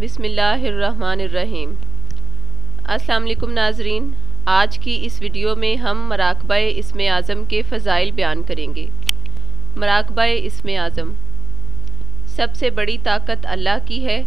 بسم اللہ الرحمن الرحیم۔ السلام علیکم ناظرین۔ آج کی اس ویڈیو میں ہم مراقبہ اسم اعظم کے فضائل بیان کریں گے۔ مراقبہ اسم اعظم۔ سب سے بڑی طاقت اللہ کی ہے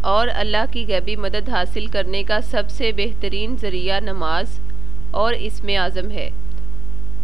اور اللہ کی غیبی مدد حاصل کرنے کا سب سے بہترین ذریعہ نماز اور اسم اعظم ہے۔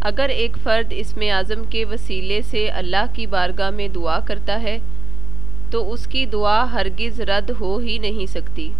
اگر ایک فرد اسم اعظم کے وسیلے سے اللہ کی بارگاہ میں دعا کرتا ہے تو اس کی دعا ہرگز رد ہو ہی نہیں سکتی۔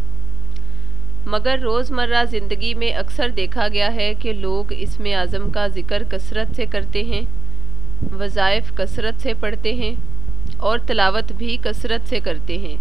مگر روزمرہ زندگی میں اکثر دیکھا گیا ہے کہ لوگ اسم اعظم کا ذکر کثرت سے کرتے ہیں، وظائف کثرت سے پڑھتے ہیں اور تلاوت بھی کثرت سے کرتے ہیں۔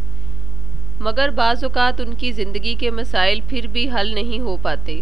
مگر بعض اوقات ان کی زندگی کے مسائل پھر بھی حل نہیں ہو پاتے۔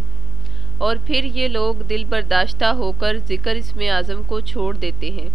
اور پھر یہ لوگ دل برداشتہ ہو کر ذکر اسم اعظم کو چھوڑ دیتے ہیں۔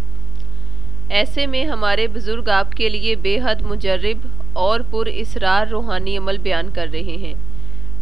ایسے میں ہمارے بزرگ آپ کے لیے بے حد مجرب اور پر اسرار روحانی عمل بیان کر رہے ہیں،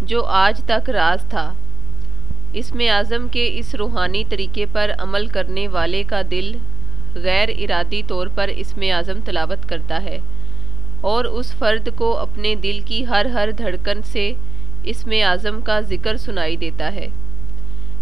جو آج تک راز تھا۔ اسم اعظم کے اس روحانی طریقے پر عمل کرنے والے کا دل غیر ارادی طور پر اسم اعظم تلاوت کرتا ہے اور اس فرد کو اپنے دل کی ہر ہر دھڑکن سے اسم اعظم کا ذکر سنائی دیتا ہے۔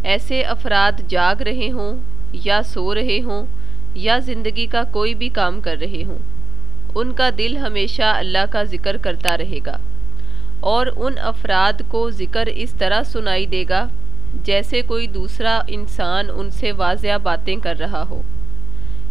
ایسے افراد جاگ رہے ہوں یا سو رہے ہوں یا زندگی کا کوئی بھی کام کر رہے ہوں۔ ان کا دل ہمیشہ اللہ کا ذکر کرتا رہے گا۔ اور ان افراد کو ذکر اس طرح سنائی دے گا جیسے کوئی دوسرا انسان ان سے واضح باتیں کر رہا ہو۔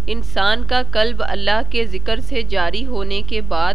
انسان کا قلب اللہ کے ذکر سے جاری ہونے کے بعد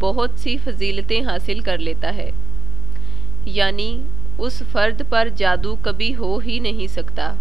بہت سی فضیلتیں حاصل کر لیتا ہے۔ یعنی اس فرد پر جادو کبھی ہو ہی نہیں سکتا۔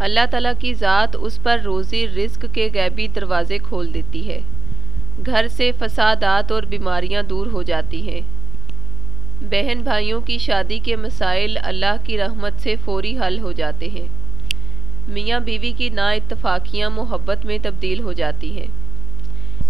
اللہ تعالیٰ کی ذات اس پر روزی رزق کے غیبی دروازے کھول دیتی ہے۔ گھر سے فسادات اور بیماریاں دور ہو جاتی ہیں۔ بہن بھائیوں کی شادی کے مسائل اللہ کی رحمت سے فوری حل ہو جاتے ہیں۔ میاں بیوی کی نا اتفاقیاں محبت میں تبدیل ہو جاتی ہیں۔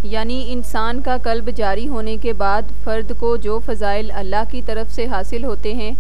یعنی انسان کا قلب جاری ہونے کے بعد فرد کو جو فضائل اللہ کی طرف سے حاصل ہوتے ہیں،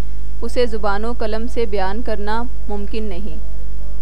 اسے زبان و قلم سے بیان کرنا ممکن نہیں۔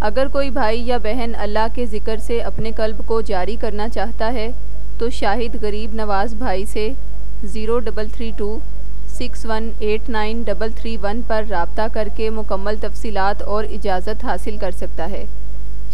اگر کوئی بھائی یا بہن اللہ کے ذکر سے اپنے قلب کو جاری کرنا چاہتا ہے، تو شاہد غریب نواز بھائی سے zero double three two six one eight nine double three one پر رابطہ کر کے مکمل تفصیلات اور اجازت حاصل کر سکتا ہے۔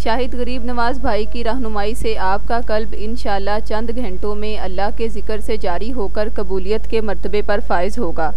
شاہد غریب نواز بھائی کی رہنمائی سے آپ کا قلب انشاءاللہ چند گھنٹوں میں اللہ کے ذکر سے جاری ہو کر قبولیت کے مرتبے پر فائز ہوگا۔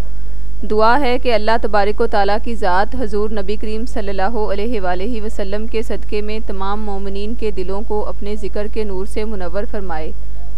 دعا ہے کہ اللہ تبارک و تعالیٰ کی ذات حضور نبی کریم صلی اللہ علیہ وآلہ وسلم کے صدقے میں تمام مومنین کے دلوں کو اپنے ذکر کے نور سے منور فرمائے۔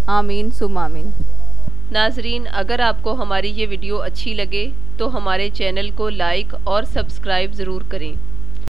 آمین سم آمین۔ ناظرین، اگر آپ کو ہماری یہ ویڈیو اچھی لگے تو ہمارے چینل کو لائک اور سبسکرائب ضرور کریں۔